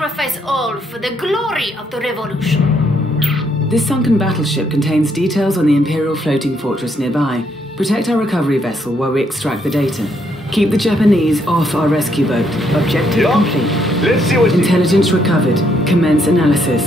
will sacrifice all for the glory of the revolution. This sunken battleship contains details on the Imperial floating fortress nearby. Protect our recovery vessel while we extract the data. Keep the Japanese off our rescue boat. Objective Yeah. complete. Let's see what Intelligence recovered. Commence analysis.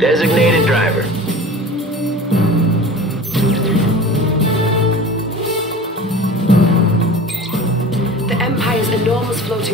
Designated driver.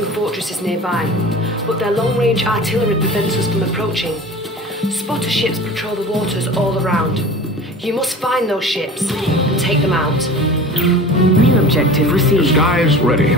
Enormous floating fortress is nearby, but their long range artillery prevents us from approaching. Spotter ships patrol the waters all around. You must find those ships and take them out. New objective received. Skies ready.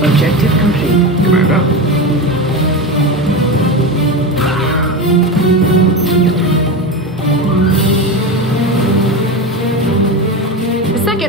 Objective complete. Commander.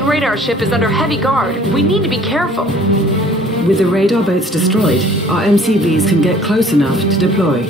Radar ship is under heavy guard. We need to be careful. With the radar boats destroyed, our MCVs can get close enough to deploy.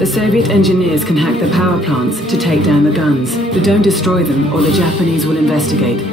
The Soviet engineers can hack the power plants to take down the guns, but don't destroy them or the Japanese will investigate.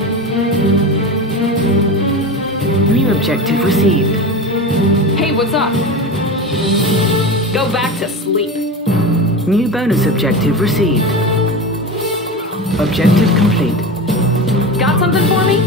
New objective received. Hey, what's up? Go back to sleep. New bonus objective received. Objective complete. Got something for me?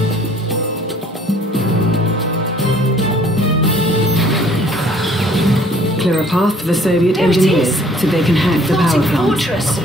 Clear a path for the Soviet There engineers so they can hack the power plants. fortress!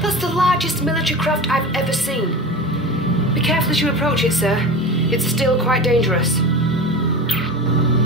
That's the largest military craft I've ever seen. Be careful as you approach it, sir. It's still quite dangerous.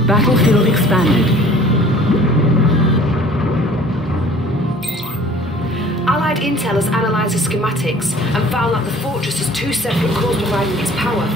Battlefield expanded. Intel has analysed the schematics and found that the fortress has two separate cores providing its power.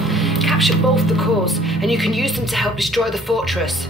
Capture both the cores, and you can use them to help destroy the fortress.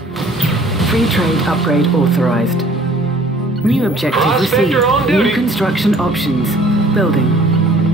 Free trade upgrade authorized. New objective Prospector received. on New duty. construction options. Building.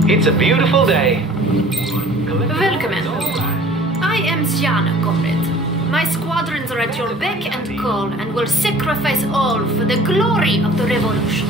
It's a beautiful day. Welcome. I am Zhana, comrade. My squadrons are at your beck and call and will sacrifice all for the glory of the revolution.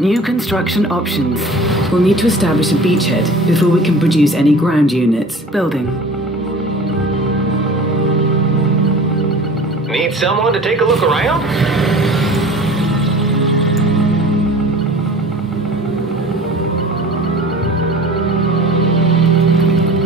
New construction options. We'll need to establish a beachhead before we can produce any ground units. Building. Need someone to take a look around?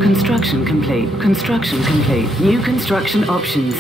Construction complete. Construction complete. New construction options.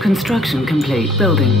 Construction complete. Building.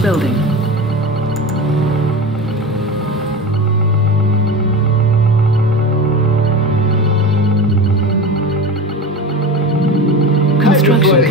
Building.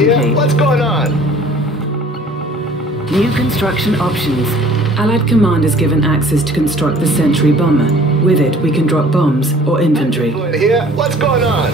Here. complete. What's going on? New construction options. Allied command is given access to construct the Century bomber. With it, we can drop bombs or infantry. Here. What's going on?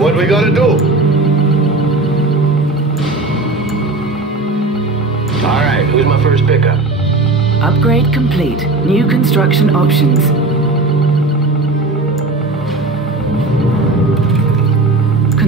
What we gotta do? All right, who's my first pickup? Upgrade complete. New construction options.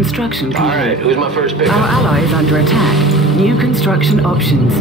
Construction All right, who's my first pick? Our ally is under attack. New construction options.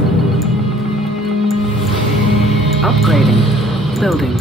Upgrading. Building.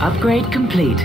Upgrade complete.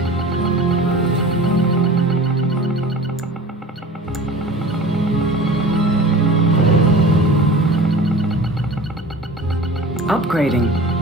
Upgrading.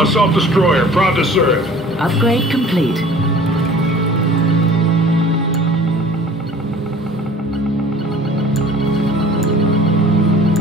Assault destroyer, proud to serve. Upgrade complete.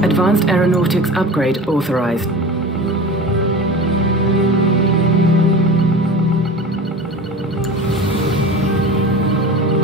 Advanced Aeronautics upgrade authorized.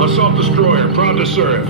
Assault destroyer, proud to serve.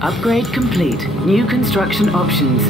Upgrade complete. New construction options.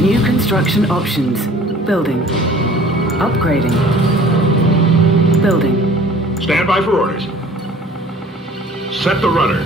New construction options. Building. Upgrading. Building. Stand by for orders. Set the rudder.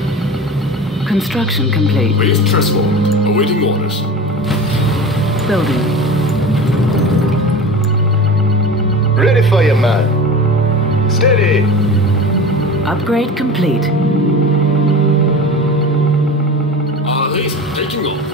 Construction complete. Base transformed. Awaiting orders. Building. Ready for your man. Steady. Upgrade complete. Ah, Our laser taking off.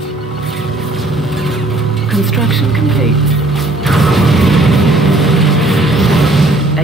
Construction complete.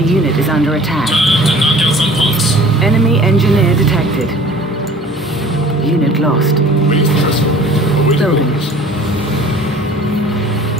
Unit is under attack. Enemy engineer detected. Unit lost. Building.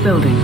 Building.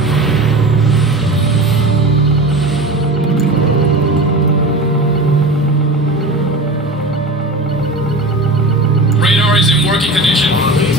Radar is in working condition.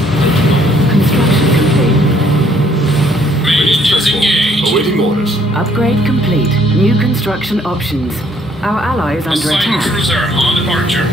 Orders. Upgrade complete. New construction options. Our ally is under Assigning attack. cruiser on departure.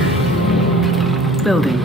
Building.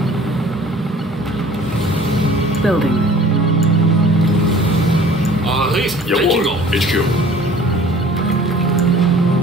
Building. Arrest. Taking off. HQ.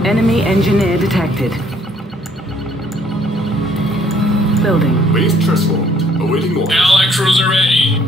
Enemy engineer detected. Building. Base transformed. Awaiting orders. Allied cruiser ready.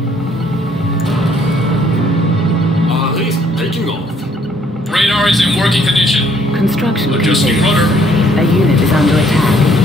Arrest. Taking off. Radar is in working condition. Construction Adjusting complete. rudder. A unit is under attack.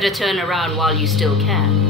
Better turn around while you still can.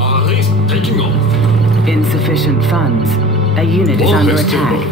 Arrest. Taking off. Insufficient funds. A unit is under attack. stable.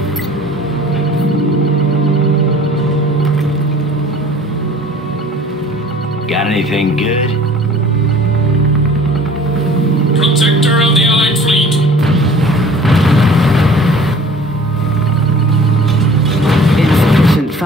Got anything good?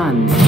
Funds.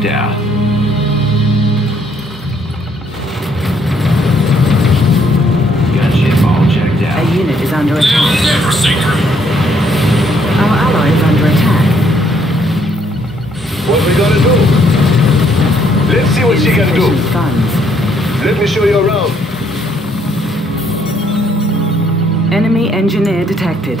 Engineer detected.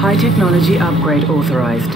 High technology upgrade authorized.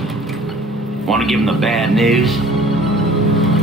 Want to give them the bad news?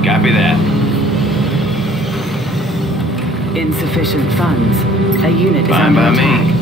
Copy that. Insufficient funds. A unit is Fine under by attack. me.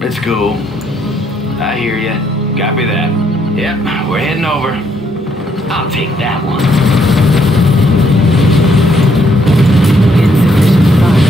It's cool. I hear ya. Copy that. Yep, we're heading over. I'll take that one. Insufficient funds.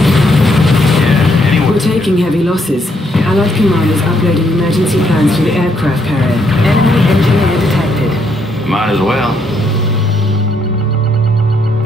Yeah, anyway. We're taking heavy losses. Allied commanders uploading emergency plans to the aircraft carrier. Enemy engineer detected. Might as well.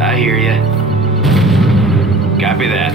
I hear ya. Copy that.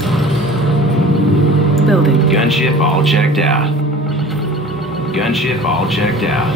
Building. Gunship all checked out. Gunship all checked out.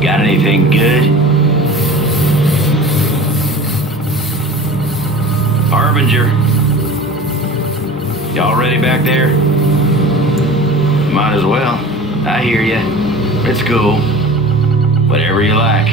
Got anything good? Harbinger. Y'all ready back there? Might as well. I hear ya. It's cool. Whatever you like.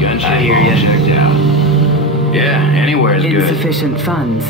Gunship I hear ya. checked out. Yeah, anywhere's good. Insufficient funds.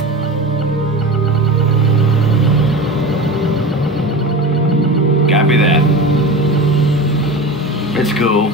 Copy that. It's cool.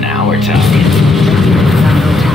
Now we're talking.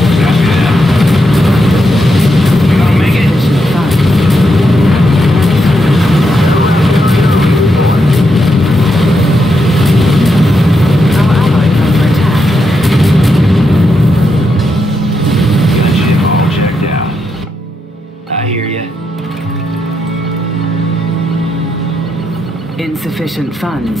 Insufficient funds.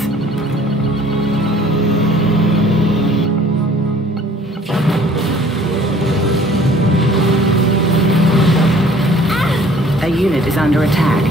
A unit is under attack.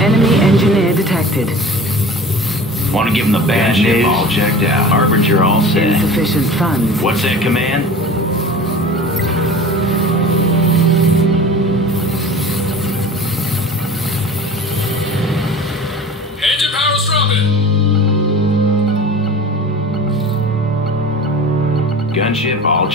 Enemy engineer detected. Want to give him the bad Gunship news? all checked out. Harbinger all set. Insufficient funds. What's that command?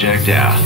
Out.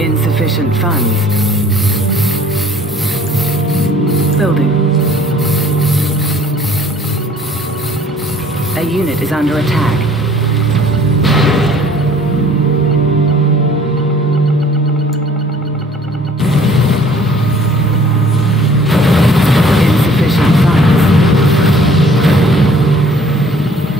Insufficient funds. Building. A unit is under attack.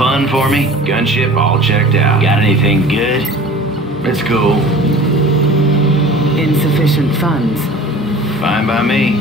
Fun for me? Gunship all checked out. Got anything good? It's cool. Insufficient funds. Fine by me.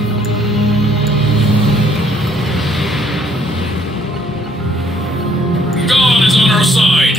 God is on our side.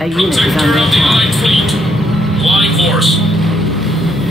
A Protector of the attack. Allied fleet. Flying force.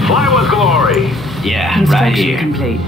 Fly with glory. Yeah, right Construction here. complete.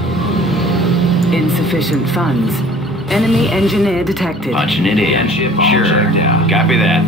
Insufficient funds. Enemy engineer detected. Punching it in. Sure. Copy that.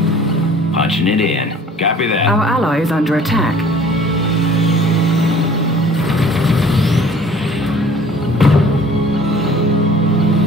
Punching it in. Copy that. Our ally is under attack.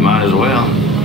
Might as well.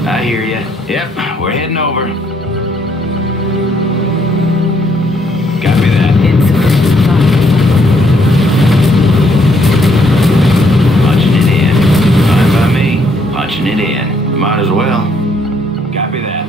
I hear you. Yep, we're heading over. Copy that. Punching it in. Fine by me. Punching it in. Might as well. Copy that.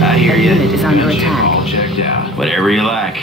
I hear you. unit is under attack. All checked out. Whatever you like.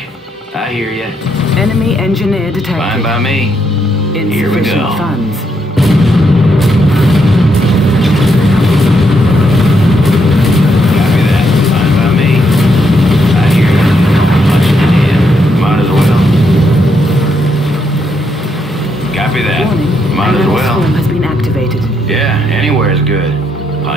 I hear you. Enemy engineer detected. Fine by me. Here we Insufficient go. funds.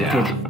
detected. Yeah.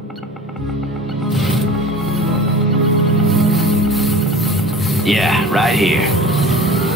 Yeah, right here.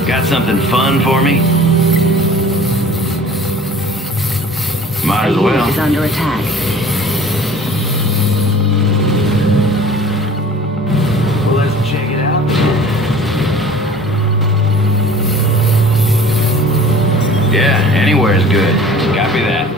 Got something fun for me? Might as well. Is under attack. Let's check it out. Yeah, anywhere is good. Copy that.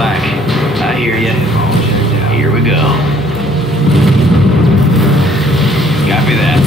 black. I hear you. Here we go. Copy that.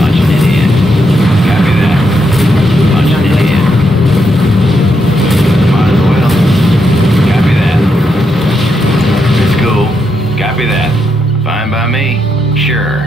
Punching it in. Copy that. Punching it in. Might as well. Copy that. It's cool. Copy that. Fine by me. Sure.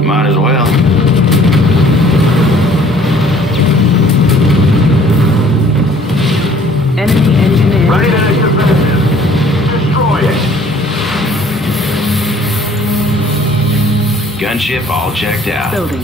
Might as well. Ready Gunship all checked out. Building.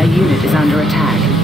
A unit is under attack.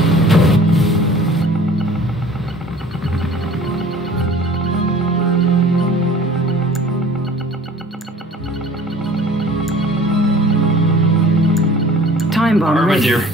time bomb. Armand here.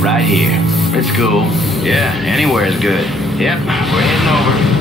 Right here. It's cool. Yeah, anywhere is good. Yep, we're heading over.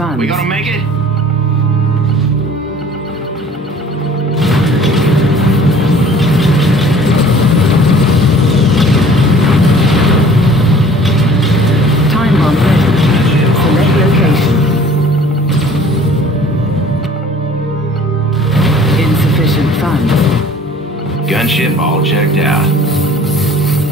We gonna make it?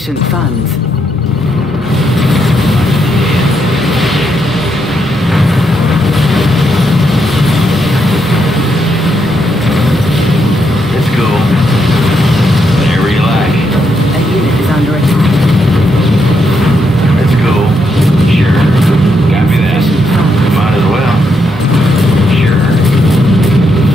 insufficient funds.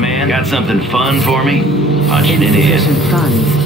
man. Got something fun for me? Punching it in. Insufficient funds.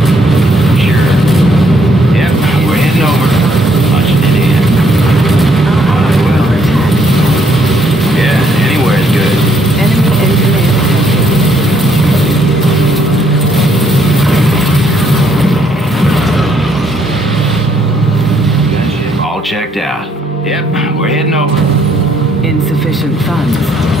insufficient funds.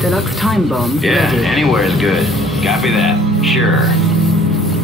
Deluxe time bomb Yeah, ready. anywhere is good. Copy that. Sure.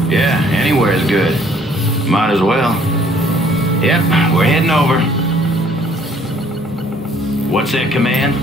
Yeah, anywhere is good. Might as well. Yep, we're heading over. What's that command?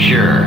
Sure.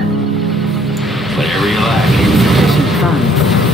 Whatever you like. Insufficient funds.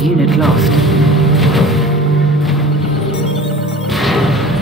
Unit lost.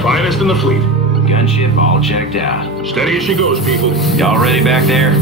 Finest in the fleet. Gunship all checked out. Steady as she goes, people. Y'all ready back there?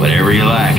Whatever you like.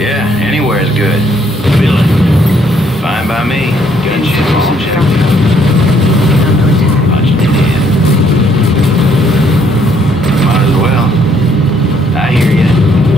Yeah, anywhere is good. Feel it. Fine by me. Gunship all checked funds. out. Under it in. Might as well. I hear ya.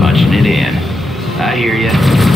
Punching it in. I hear ya.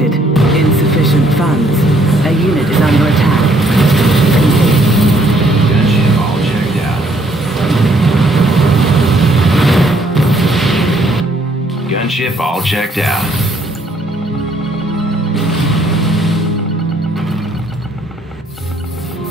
Detected. Insufficient funds. A unit is under attack. Complete. Gunship all checked out. Gunship all checked out.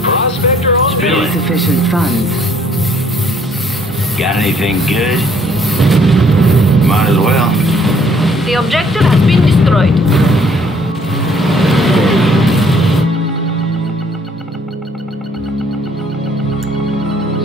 Prospector on Spill. Insufficient funds. Got anything good? Might as well. The objective has been destroyed.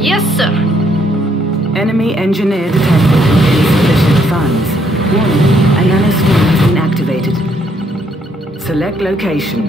Yes, sir. Enemy engineer detected. Insufficient funds. Warning. A nanoswarm has been activated. Select location.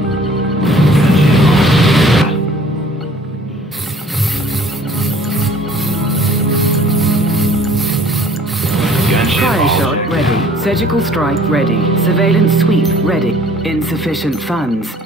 Cryo shot ready. Surgical strike ready. Surveillance sweep ready. Insufficient funds.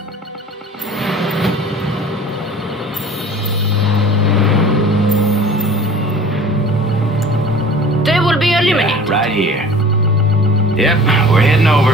right here. Yep, we're heading over.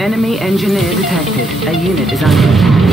Enemy engineer detected. A unit is under attack.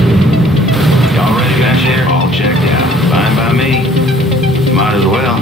Y'all ready back there? All checked out. Fine by me. Might as well.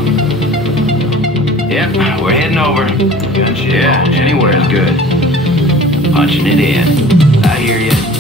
Yep, we're heading over. Gunship. Yeah, is good. Punching it in. I hear you.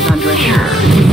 500.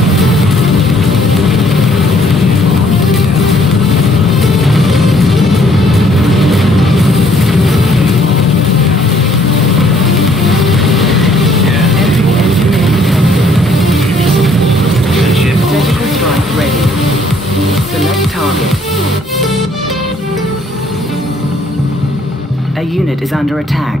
under attack.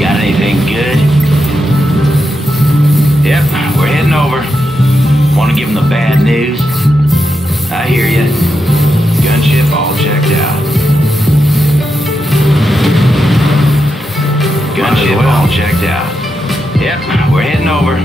Got anything good? Yep, we're heading over. Want to give them the bad news? I hear you. Gunship all checked out. Gunship all checked out. Yep, we're heading over.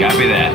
Copy that.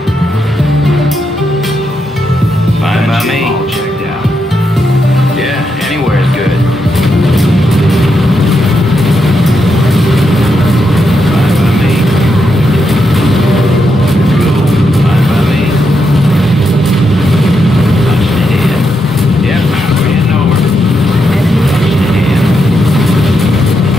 Fine by me.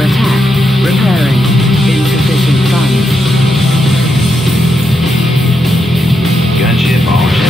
Repairing. Insufficient funds. Gunship all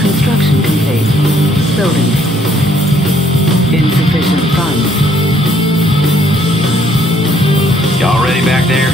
Construction complete. Building. Insufficient funds. Y'all ready back there?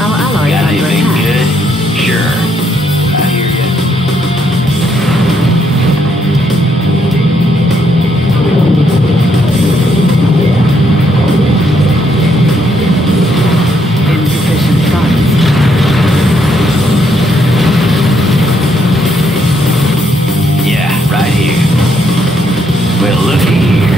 Our allies Got anything good? Sure.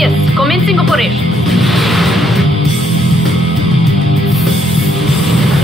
Yes, commencing operation.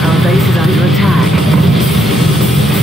Our base is under attack.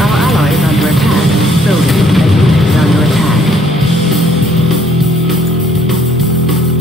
Our ally is under attack. Building a unit is under attack.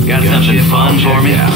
Got, something fun for me? Out.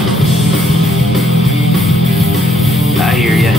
I hear you.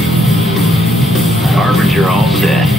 Harbinger all set.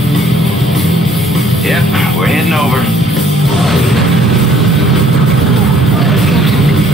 Yep, we're heading over.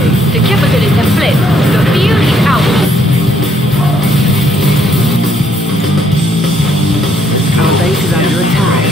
The capital is in place. The field out. Our base is under attack.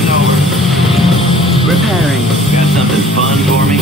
Repairing. Got something fun for me?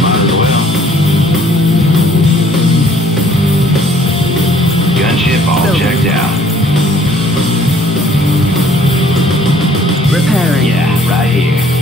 Might as well. Gunship all Building. checked out. Repairing. Yeah, right here.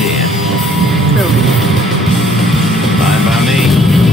Punching it in. Building. Fine by me.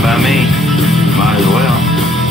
Fine by me. Might as well.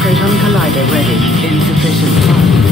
Proton collider ready. Insufficient funds.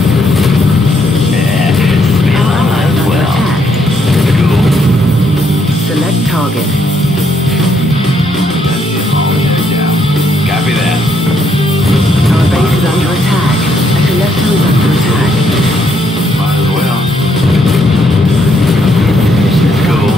Yeah, might as well. Cool. Select target. Gunship all checked out. Copy that. Our base is under attack. A collector is under attack. Might as well. Cool.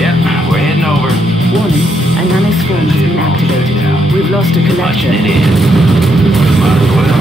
Yep, we're heading over. Warning. A has been activated. We've lost a collector. In. Might as well.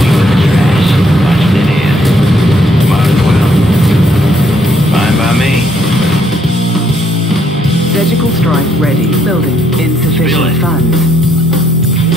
Clean the trash. Punching it in. Might as well. Fine by me. Surgical strike ready. Building. Insufficient funds.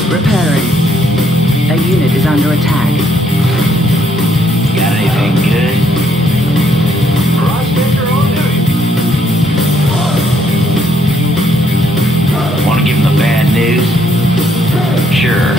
Repairing. A unit is under attack. Got anything good? The bad news? Sure.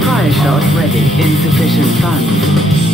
Cryo shot ready. Insufficient funds.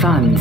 funds.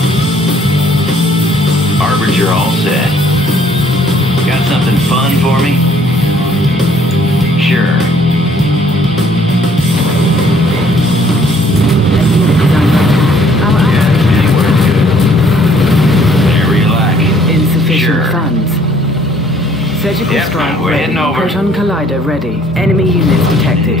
Surgical yep, strike we're ready. Proton collider ready. Enemy units detected.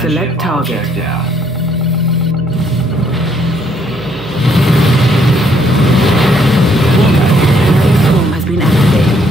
Select target. Swarm has been activated.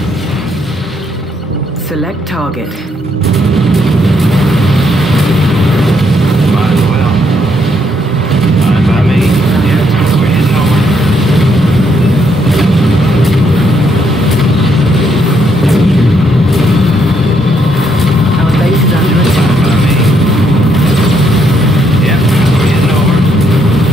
Select target.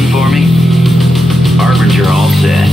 Something for me? Harbinger all set.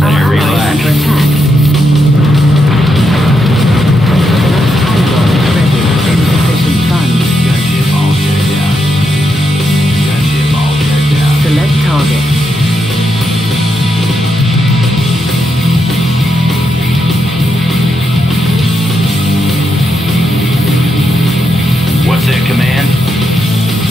Better ally is relax.